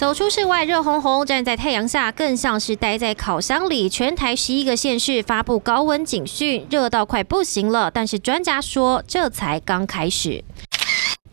走出室外，热烘烘，站在太阳下，更像是待在烤箱里。全台十一个县市发布高温警讯，热到快不行了。但是专家说，这才刚开始。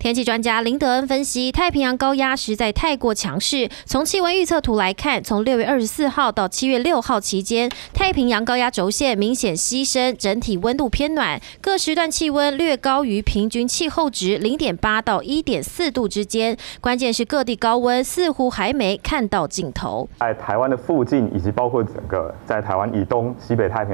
天气专家林德恩分析，太平洋高压实在太过强势。从气温预测图来看，从六月二十四号到七月六号期间，太平洋高压轴线明显牺牲，整体温度偏暖，各时段气温略高于平均气候值零点八到一点四度之间。关键是各地高温似乎还没看到尽头。在台湾的附近，以及包括整个在台湾以东、西北太平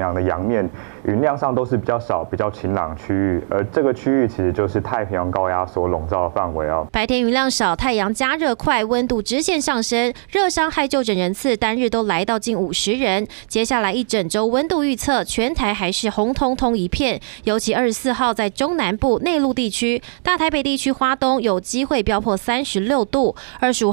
洋的洋面，云量上都是比较少、比较晴朗区域，而这个区域其实就是太平洋高压所。笼罩范围哦。白天云量少，太阳加热快，温度直线上升，热伤害就诊人次单日都来到近五十人。接下来一整周温度预测，全台还是红彤彤一片，尤其二十四号在中南部内陆地区、大台北地区、花东有机会飙破三十六度。二十五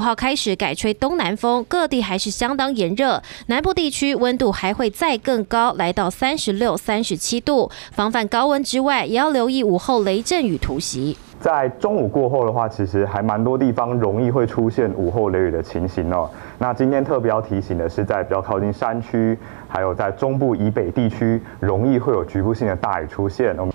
号开始改吹东南风，各地还是相当炎热，南部地区温度还会再更高，来到三十六、三十七度。防范高温之外，也要留意午后雷阵雨突袭。在中午过后的话，其实还蛮多地方容易会出现午后雷雨的情形哦。那今天特别要提醒的是，在比较靠近山区，还有在中部以北地区，容易会有局部性的大雨出现。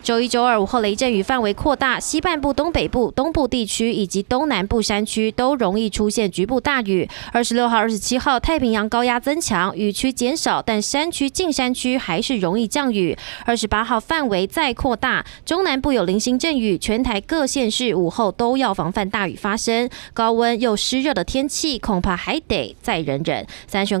周一、周二午后雷阵雨范围扩大，西半部、东北部、东部地区以及东南部山区都容易出现局部大雨。二十六号、二十七号太平洋高压增强，雨区减少，但山区、近山区还是容易降雨。二十八号范围再扩大，中南部有零星阵雨，全台各县市午后都要防范大雨发生。高温又湿热的天气，恐怕还得再忍忍。三选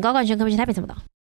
高冠轩，可不可以台北怎么的？